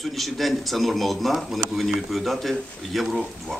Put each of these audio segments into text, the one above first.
Сьогоднішній день ця норма одна, вони повинні відповідати Євро 2.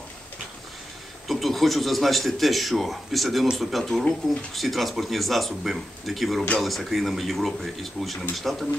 Тобто хочу зазначити те, що після 95-го року всі транспортні засоби, які вироблялися країнами Європи і Сполученими Штатами,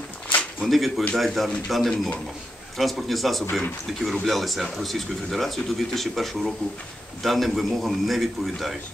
вони відповідають даним нормам. Транспортні засоби, які вироблялися Російською Федерацією до 2001 року, даним вимогам не відповідають.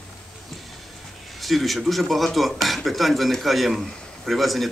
Слідуюче, дуже багато питань виникає при везенні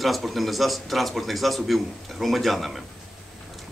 транспортних засобів громадянами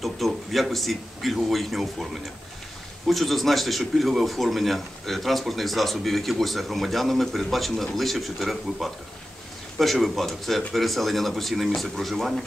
тобто в якості пільгового їхнього оформлення. Хочу зазначити, що пільгове оформлення е, транспортних засобів, які возяться громадянами, передбачено лише в чотирьох випадках. Перший випадок це переселення на постійне місце проживання.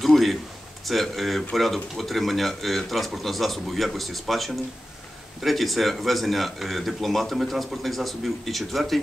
Другий це е, порядок отримання е, транспортного засобу в якості спадщини. Третій це везення дипломатами транспортних засобів. І четвертий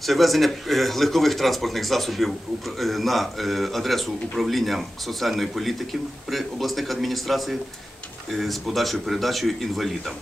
це везення е, легкових транспортних засобів е, на е, адресу управління соціальної політики при обласних адміністраціях з подальшою передачею інвалідам.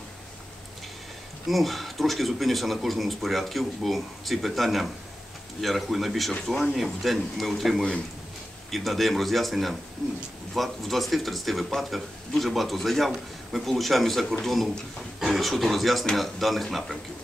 Ну, трошки зупинюся на кожному з порядків, бо ці питання я рахую найбільш актуальні. В день ми отримуємо і надаємо роз'яснення ну, в два- в 20-30 випадках. Дуже багато заяв ми отримуємо із-за кордону щодо роз'яснення даних напрямків.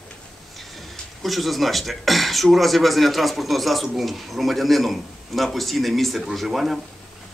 Хочу зазначити, що у разі везення транспортного засобу громадянином на постійне місце проживання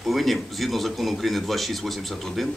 повинні, згідно закону України 2681,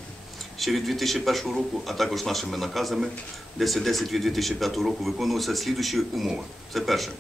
ще від 2001 року, а також нашими наказами 1010 від 2005 року виконуватися слідуючі умови. Це перше.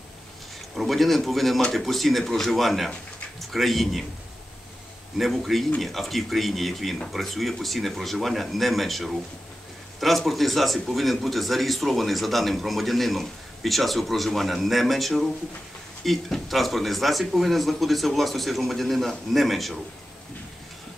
Громадянин повинен мати постійне проживання в країні, не в Україні, а в тій країні, як він працює, постійне проживання не менше року. Транспортний засіб повинен бути зареєстрований за даним громадянином під час його проживання не менше року. І транспортний засіб повинен знаходитися у власності громадянина не менше року.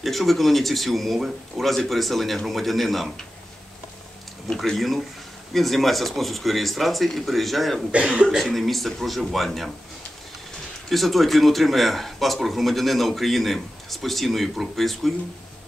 Якщо виконані ці всі умови, у разі переселення громадянина в Україну, він знімається з консульської реєстрації і переїжджає в Україну на постійне місце проживання. Після того, як він отримає паспорт громадянина України з постійною пропискою,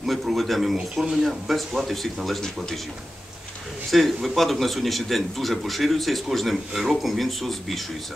ми проведемо йому оформлення без сплати всіх належних платежів. Цей випадок на сьогоднішній день дуже поширюється і з кожним роком він все збільшується.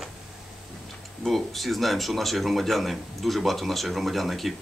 Бо всі знаємо, що наші громадяни, дуже багато наших громадян, які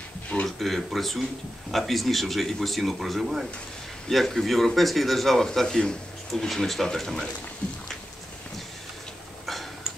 е, працюють, а пізніше вже і постійно проживають, як в європейських державах, так і в Сполучених Штатах Америки.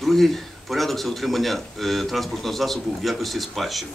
Другий порядок це отримання е, транспортного засобу в якості спадщини.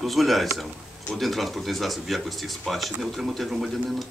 Дозволяється один транспортний засіб в якості спадщини отримати громадянина,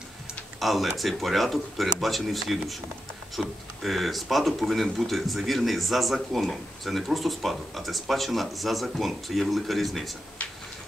але цей порядок передбачений в слідучому, що е, спадок повинен бути завірений за законом. Це не просто спадок, а це спадщина за законом. Це є велика різниця.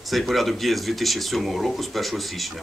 Цей порядок діє з 2007 року, з 1 січня.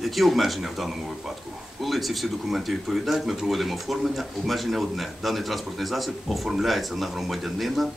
Які обмеження в даному випадку? Коли ці всі документи відповідають, ми проводимо оформлення. Обмеження одне. Даний транспортний засіб оформляється на громадянина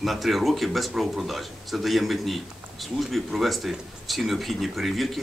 на три роки без правопродажі. Це дає митній службі провести всі необхідні перевірки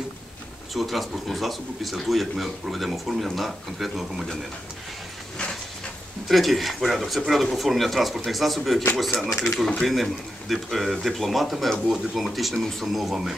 цього транспортного засобу після того, як ми проведемо оформлення на конкретного громадянина. Третій порядок це порядок оформлення транспортних засобів, які возяться на територію України е, дипломатами або дипломатичними установами.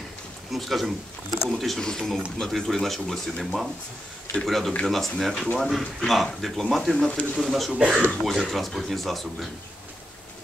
Ну, скажімо, дипломатичних установ на території нашої області нема. Цей порядок для нас не актуальний. А дипломати на території нашої області возять транспортні засоби.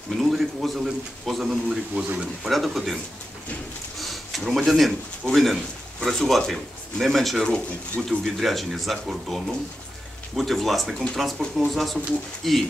Минулий рік возили, позаминулий рік возили. Порядок один. Громадянин повинен працювати не менше року, бути у відрядженні за кордоном, бути власником транспортного засобу і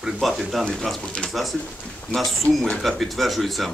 придбати даний транспортний засіб на суму, яка підтверджується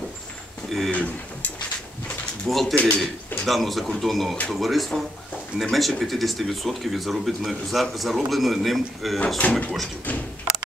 е, бухгалтерії даного закордонного товариства не менше 50% від заробленої ним е, суми коштів.